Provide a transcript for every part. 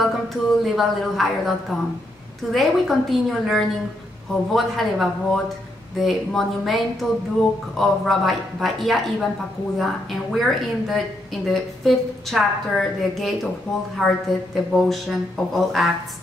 welcome to livealittlehigher.com. Today we continue learning Hovot HaLevavot, the monumental book of Rabbi Bahia Ibn Pakuda, and we're in the in the fifth chapter, the gate of wholehearted devotion of all acts.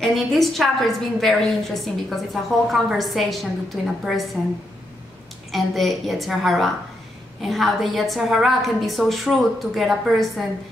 And in this chapter, it's been very interesting because it's a whole conversation between a person and the Yetzer Hara, and how the Yetzer Hara can be so shrewd to get a person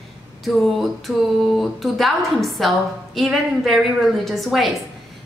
to, to, to doubt himself, even in very religious ways.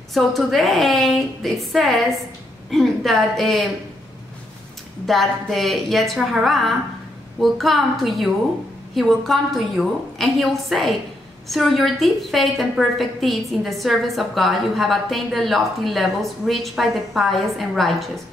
So today it says that, uh, that the Yetzer Hara will come to you, he will come to you, and he will say, through your deep faith and perfect deeds in the service of God, you have attained the lofty levels reached by the pious and righteous.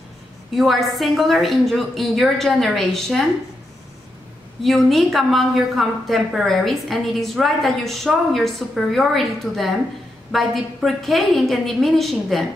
You are singular in, you, in your generation unique among your contemporaries, and it is right that you show your superiority to them by deprecating and diminishing them.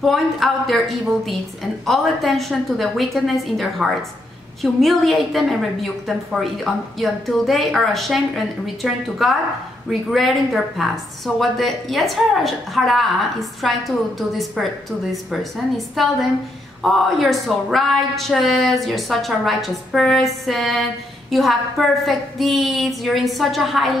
Point out their evil deeds and all attention to the wickedness in their hearts. Humiliate them and rebuke them for it um, until they are ashamed and return to God, regretting their past. So what the Yetzer Hara is trying to do this per, to this person is tell them, "Oh, you're so righteous. You're such a righteous person." You have perfect deeds, you're in such a high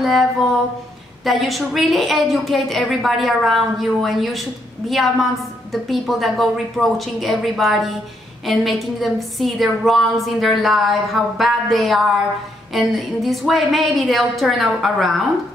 level that you should really educate everybody around you and you should be amongst the people that go reproaching everybody and making them see their wrongs in their life, how bad they are. And in this way, maybe they'll turn around.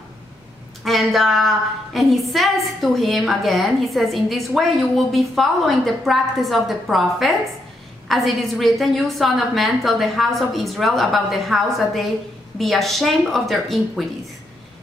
And, uh, and he says to him again, he says, in this way you will be following the practice of the prophets as it is written, You, son of man, tell the house of Israel about the house that they be ashamed of their iniquities.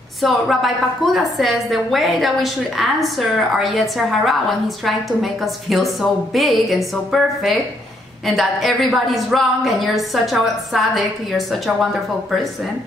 So Rabbi Pakuda says the way that we should answer our Yetzer Hara when he's trying to make us feel so big and so perfect, and that everybody's wrong and you're such a tzaddik, you're such a wonderful person,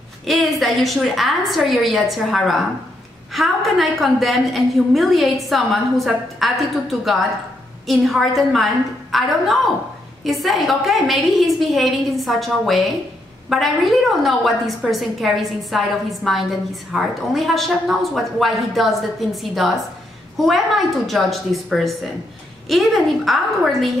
is that you should answer your Yetzer Hara. How can I condemn and humiliate someone whose attitude to God in heart and mind, I don't know. He's saying, okay, maybe he's behaving in such a way, but I really don't know what this person carries inside of his mind and his heart. Only Hashem knows what, why he does the things he does. Who am I to judge this person? Even if outwardly he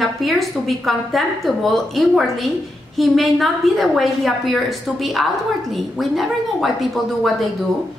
appears to be contemptible, inwardly he may not be the way he appears to be outwardly. We never know why people do what they do.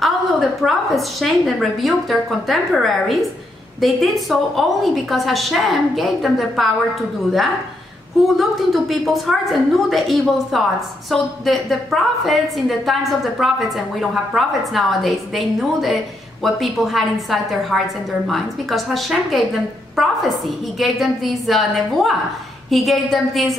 Although the prophets shamed and rebuked their contemporaries, they did so only because Hashem gave them the power to do that, who looked into people's hearts and knew the evil thoughts. So the, the prophets, in the times of the prophets, and we don't have prophets nowadays, they knew that what people had inside their hearts and their minds because Hashem gave them prophecy. He gave them this uh, nevuah. He gave them this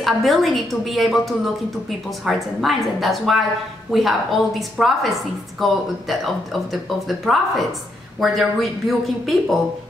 ability to be able to look into people's hearts and minds, and that's why we have all these prophecies go of, of the of the prophets where they're rebuking people.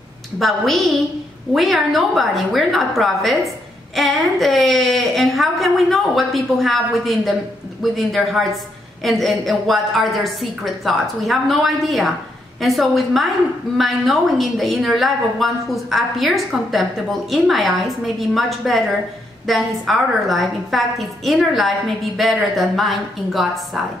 But we, we are nobody. We're not prophets. And, uh, and how can we know what people have within them, within their hearts and, and, and what are their secret thoughts? We have no idea. And so with my, my knowing in the inner life of one who appears contemptible in my eyes may be much better than his outer life. In fact, his inner life may be better than mine in God's sight.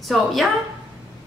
So yeah,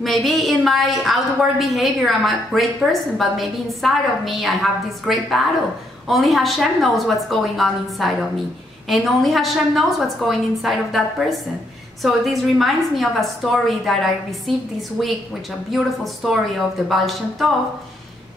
Maybe in my outward behavior, I'm a great person, but maybe inside of me, I have this great battle. Only Hashem knows what's going on inside of me. And only Hashem knows what's going inside of that person. So this reminds me of a story that I received this week, which a beautiful story of the Baal Shem Tov.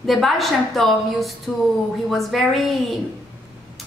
The Baal Shem Tov used to, he was very,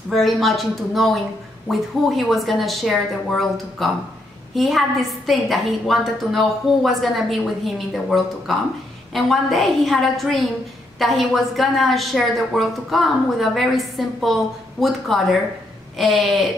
very much into knowing with who he was going to share the world to come he had this thing that he wanted to know who was going to be with him in the world to come. And one day he had a dream that he was going to share the world to come with a very simple woodcutter uh,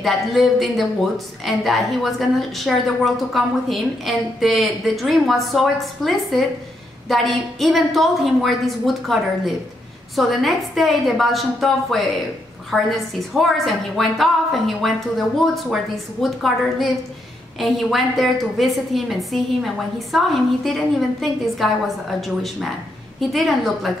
that lived in the woods and that he was going to share the world to come with him. And the, the dream was so explicit that he even told him where this woodcutter lived. So the next day, the Baal Shem Tov uh, harnessed his horse and he went off and he went to the woods where this woodcutter lived and he went there to visit him and see him. And when he saw him he didn't even think this guy was a jewish man. He didn't look like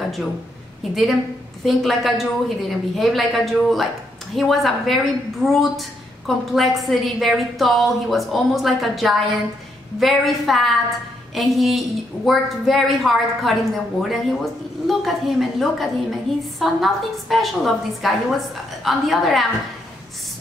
a jew. He didn't think like a jew. He didn't behave like a jew. Like he was a very brute complexity very tall. He was almost like a giant very fat. And he worked very hard cutting the wood. And he was look at him and look at him. And he saw nothing special of this guy. He was uh, on the other hand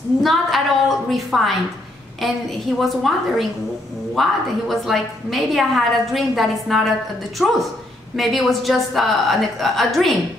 not at all refined and he was wondering what he was like maybe i had a dream that is not a, the truth maybe it was just a, a, a dream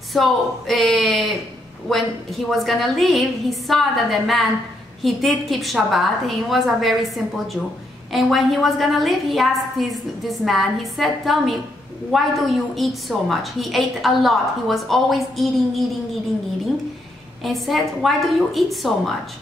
so uh, when he was gonna leave he saw that the man he did keep shabbat he was a very simple jew and when he was gonna leave, he asked this, this man, he said, Tell me, why do you eat so much? He ate a lot. He was always eating, eating, eating, eating. And said, Why do you eat so much?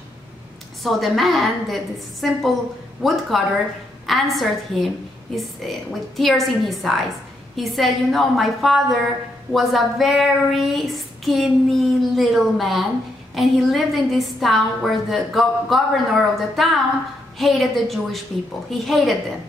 So the man, the, the simple woodcutter, answered him his, uh, with tears in his eyes. He said, You know, my father was a very skinny little man, and he lived in this town where the go governor of the town hated the Jewish people. He hated them.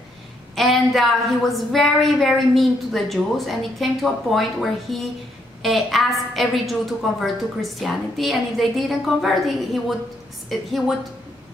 And uh, he was very, very mean to the Jews. And it came to a point where he uh, asked every Jew to convert to Christianity. And if they didn't convert, he, he, would, he would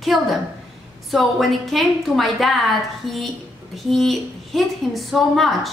kill them. So when it came to my dad, he, he hit him so much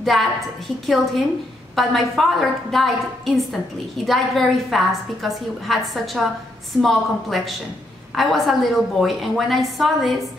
that he killed him. But my father died instantly. He died very fast because he had such a small complexion. I was a little boy, and when I saw this,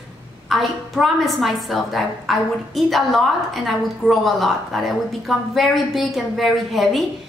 I promised myself that I would eat a lot and I would grow a lot, that I would become very big and very heavy.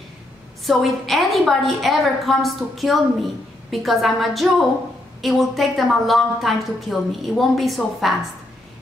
So if anybody ever comes to kill me because I'm a Jew, it will take them a long time to kill me. It won't be so fast.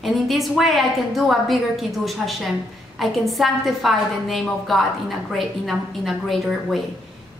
And in this way, I can do a bigger Kiddush Hashem. I can sanctify the name of God in a, great, in a, in a greater way.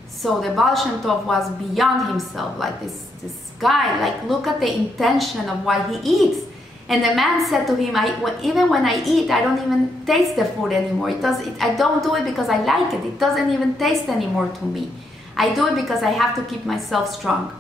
So the Baal Shem Tov was beyond himself, like this, this guy, like look at the intention of why he eats. And the man said to him, I, even when I eat, I don't even taste the food anymore. It does, it, I don't do it because I like it. It doesn't even taste anymore to me. I do it because I have to keep myself strong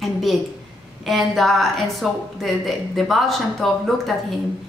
and big. And, uh, and so the, the, the Baal Shem Tov looked at him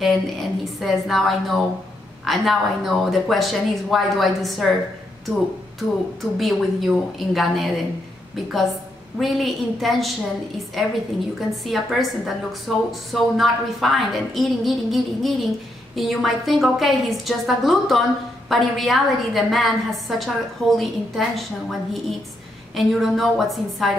and, and he says, now I know, now I know. The question is, why do I deserve to to, to be with you in Gan Eden because really intention is everything. You can see a person that looks so so not refined and eating, eating, eating, eating, and you might think, okay, he's just a glutton, but in reality, the man has such a holy intention when he eats, and you don't know what's inside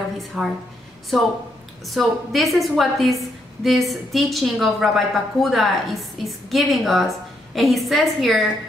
of his heart. So, so this is what this this teaching of Rabbi Pakuda is is giving us, and he says here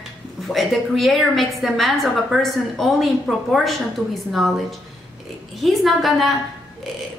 the creator makes demands of a person only in proportion to his knowledge. He's not gonna eh,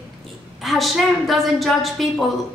hashem doesn't judge people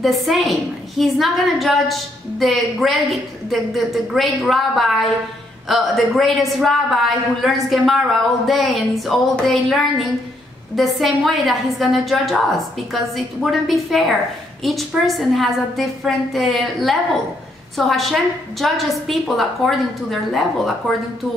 the same. He's not gonna judge the great the, the, the great rabbi uh, the greatest rabbi who learns gemara all day and is all day learning the same way that he's gonna judge us because it wouldn't be fair each person has a different uh, level so Hashem judges people according to their level, according to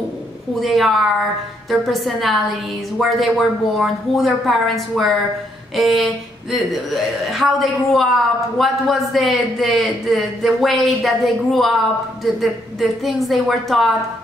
who they are, their personalities, where they were born, who their parents were, uh, how they grew up, what was the, the, the, the way that they grew up, the, the, the things they were taught.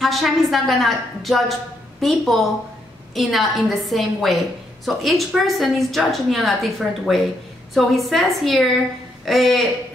Hashem is not gonna judge people in, a, in the same way. So each person is judging in a different way. So he says here, uh,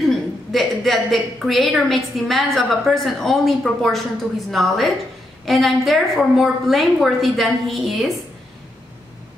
that the, the creator makes demands of a person only in proportion to his knowledge and i'm therefore more blameworthy than he is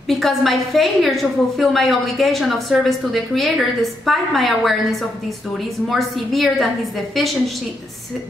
because my failure to fulfill my obligation of service to the creator despite my awareness of these duties more severe than his deficiency,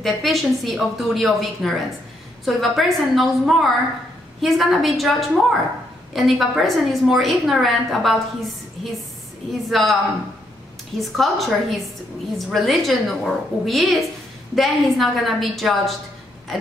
deficiency of duty of ignorance so if a person knows more he's gonna be judged more and if a person is more ignorant about his his his um, his culture, his, his religion, or who he is, then he's not to be judged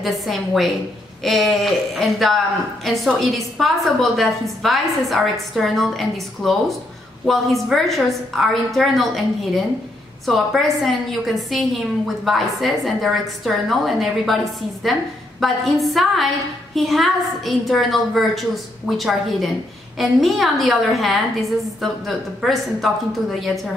the same way. Uh, and, um, and so it is possible that his vices are external and disclosed, while his virtues are internal and hidden. So a person, you can see him with vices and they're external and everybody sees them, but inside he has internal virtues which are hidden. And me, on the other hand, this is the, the, the person talking to the Yetzer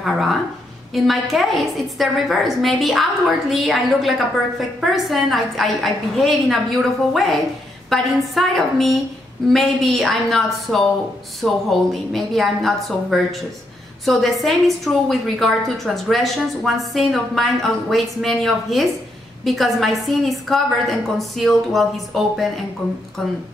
Hara. In my case, it's the reverse. Maybe outwardly I look like a perfect person, I, I, I behave in a beautiful way, but inside of me, maybe I'm not so so holy. Maybe I'm not so virtuous. So the same is true with regard to transgressions. One sin of mine outweighs many of his, because my sin is covered and concealed while he's open and con- con-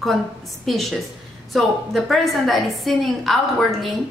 conspicuous. So the person that is sinning outwardly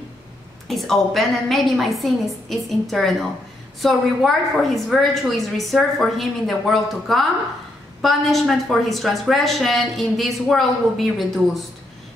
is open, and maybe my sin is, is internal. So reward for his virtue is reserved for him in the world to come. Punishment for his transgression in this world will be reduced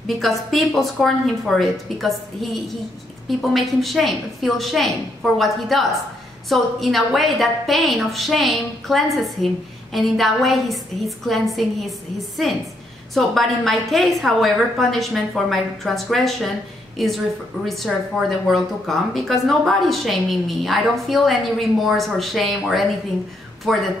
because people scorn him for it because he, he people make him shame feel shame for what he does so in a way that pain of shame cleanses him and in that way he's, he's cleansing his, his sins. So but in my case however punishment for my transgression is re- reserved for the world to come because nobody's shaming me. I don't feel any remorse or shame or anything for the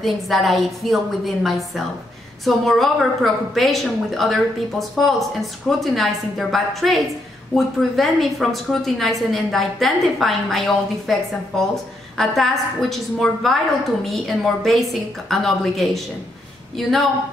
things that i feel within myself. So, moreover, preoccupation with other people's faults and scrutinizing their bad traits would prevent me from scrutinizing and identifying my own defects and faults, a task which is more vital to me and more basic an obligation. You know,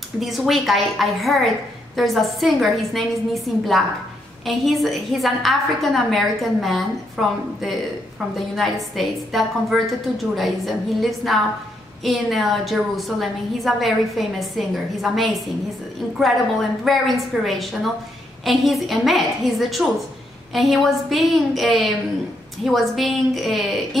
this week I, I heard there's a singer, his name is Nissim Black, and he's, he's an African American man from the, from the United States that converted to Judaism. He lives now in uh, Jerusalem, and he's a very famous singer. He's amazing. He's incredible and very inspirational, and he's emet. He's the truth. And he was being um, he was being uh,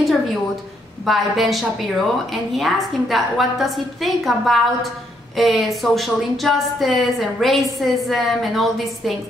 interviewed by Ben Shapiro, and he asked him that what does he think about uh, social injustice and racism and all these things.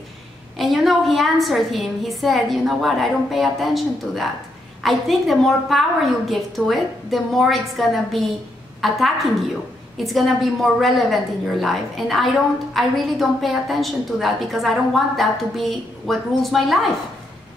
And you know, he answered him. He said, "You know what? I don't pay attention to that." I think the more power you give to it, the more it's gonna be attacking you it's to be more relevant in your life and i don't i really don't pay attention to that because i don't want that to be what rules my life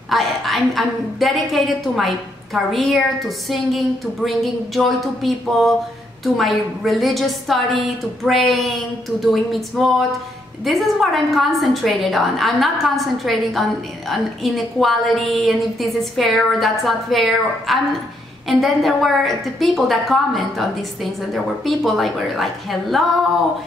I, I'm, I'm dedicated to my career to singing to bringing joy to people to my religious study to praying to doing mitzvot this is what i'm concentrated on i'm not concentrating on, on inequality and if this is fair or that's not fair i'm and then there were the people that comment on these things, and there were people like were like, "Hello,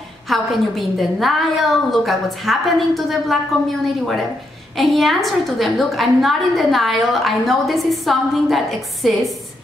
how can you be in denial? Look at what's happening to the black community, whatever." And he answered to them, "Look, I'm not in denial. I know this is something that exists,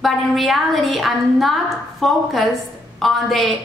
but in reality, I'm not focused on the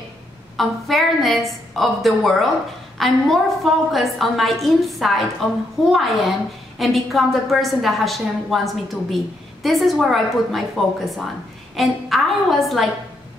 unfairness of the world. I'm more focused on my inside, on who I am, and become the person that Hashem wants me to be." This is where I put my focus on. And I was like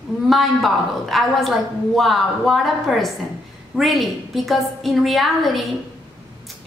mind boggled. I was like, wow, what a person. Really, because in reality,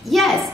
yes,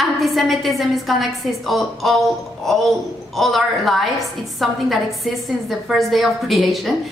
anti-Semitism is gonna exist all, all, all, all our lives. It's something that exists since the first day of creation.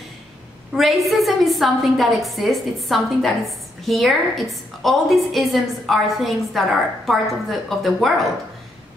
Racism is something that exists. It's something that is here. It's all these isms are things that are part of the of the world.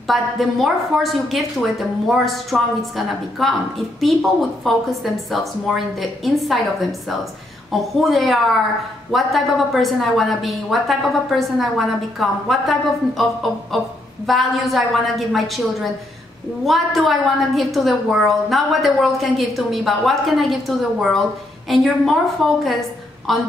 But the more force you give to it, the more strong it's gonna become. If people would focus themselves more in the inside of themselves, on who they are, what type of a person I wanna be, what type of a person I wanna become, what type of, of, of, of values I wanna give my children, what do I wanna give to the world, not what the world can give to me, but what can I give to the world, and you're more focused on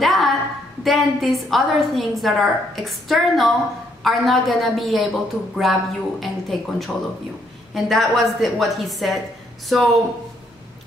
that than these other things that are external are not gonna be able to grab you and take control of you. And that was the, what he said. So,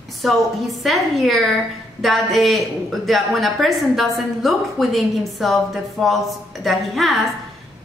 so he said here that, eh, that when a person doesn't look within himself the faults that he has,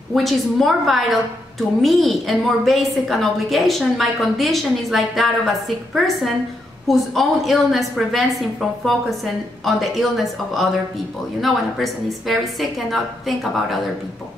which is more vital to me and more basic an obligation, my condition is like that of a sick person whose own illness prevents him from focusing on the illness of other people. You know, when a person is very sick, cannot think about other people.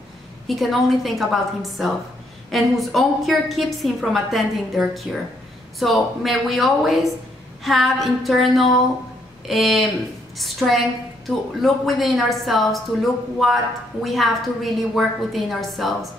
He can only think about himself, and whose own cure keeps him from attending their cure. So may we always have internal um, strength to look within ourselves, to look what we have to really work within ourselves,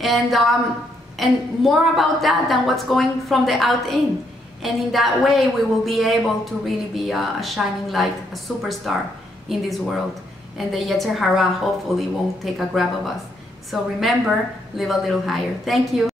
and um, and more about that than what's going from the out in. And in that way, we will be able to really be a, a shining light, a superstar in this world. And the Yetzer Hara hopefully won't take a grab of us. So remember, live a little higher. Thank you.